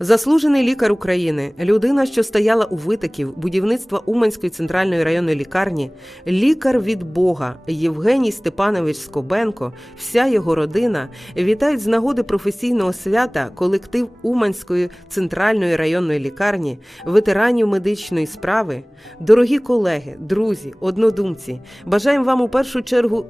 Заслужений лікар України, людина, що стояла у витоків будівництва Уманської центральної районної лікарні, лікар від Бога Євгеній Степанович Скобенко, вся його родина вітають з нагоди професійного свята колектив Уманської центральної районної лікарні, ветеранів медичної справи. Дорогі колеги, друзі, однодумці, бажаємо вам у першу чергу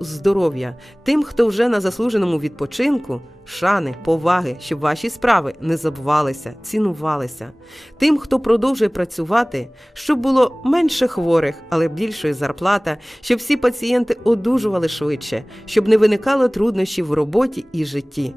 здоров'я, тим, хто вже на заслуженому відпочинку, шани, поваги, щоб ваші справи не забувалися, цінувалися. Тим, хто продовжує працювати, щоб було менше хворих, але більшої зарплата, щоб всі пацієнти одужували швидше, щоб не виникало труднощів в роботі і житті.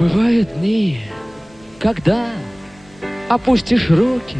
Бывают дни, когда опустишь руки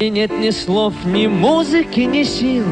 И нет ни слов, ни музыки, ни сил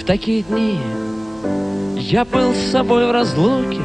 В такие дни. Я был с собой в разлуке.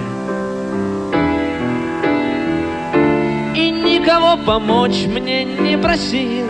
И никого помочь мне не просил.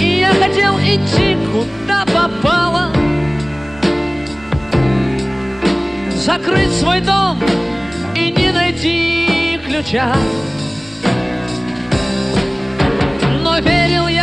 И я хотел идти куда попало. Закрыть свой дом и не найти ключа. Но верил я,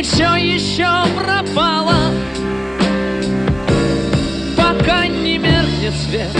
не все еще пропало. Пока не меркнет свет,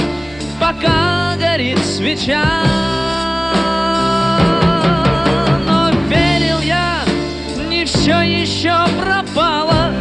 пока горит свеча. Но верил я, не все еще пропало.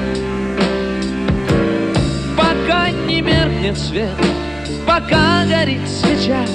Пока не меркнет свет, пока горит свеча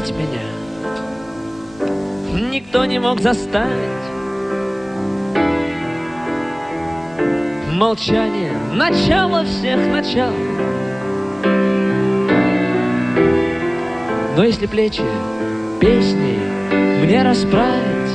спеть меня никто не мог заставить. Молчание — начало всех начал. Но если плечи песней мне расправить,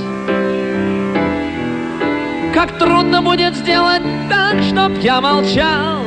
как трудно будет сделать так, чтоб я молчал.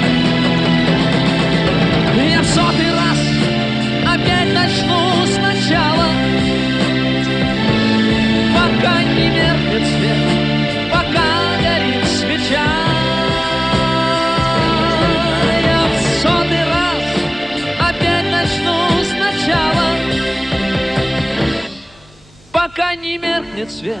Пока не меркнет свет,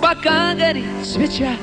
пока горит свеча